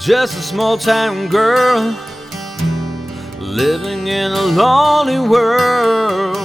just a small town girl living in a lonely world.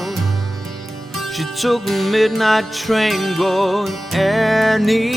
She took a midnight train going anywhere.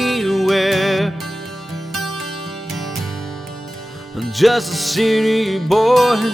And just a city boy,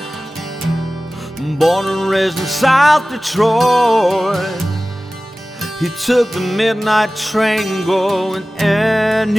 born and raised in South Detroit. He took the midnight train going anywhere.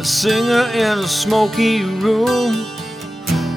A singer in a smoky room,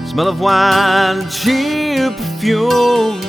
smell of wine cheap perfume.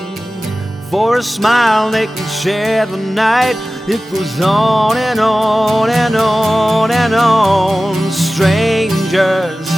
For a smile they can share the night. It goes on and on and on and on. Strangers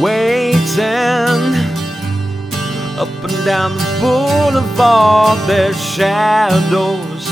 waiting up and down the boulevard, their shadows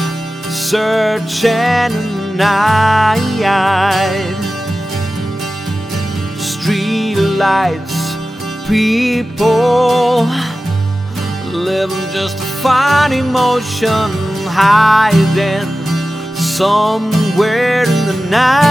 searching in the Street lights, people living just to find emotion hiding somewhere in the night.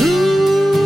Ooh.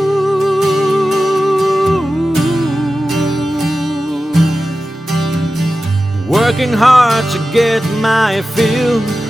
Working hard to get my fill.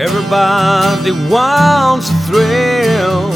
Everybody wants a thrill.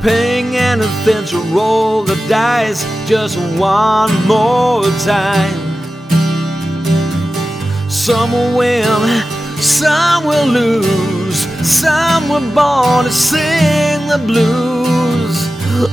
Paying anything to roll the dice just one more time. Some will win, some will lose. Some were born to sing the blues.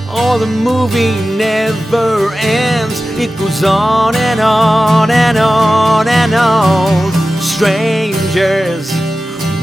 Or the movie never ends, it goes on and on and on and on. Strangers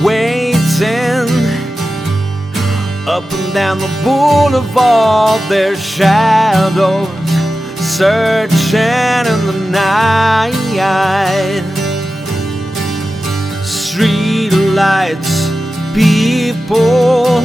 waiting up and down the boulevard, their shadows searching in the night. Street lights, people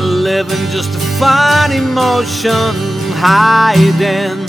living just to find emotion, hiding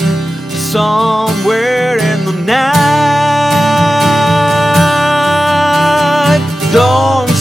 somewhere in the night.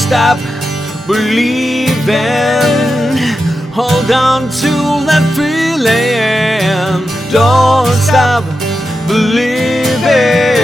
Stop believing. Hold on to that feeling. Don't stop believing.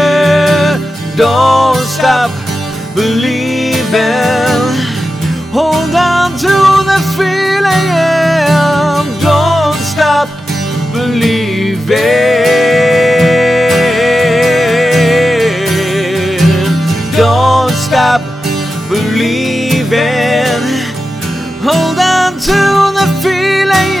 Hold on to the feeling.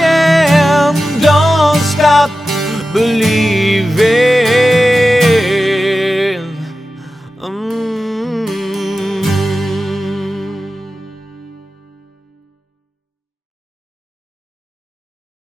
Don't stop believing.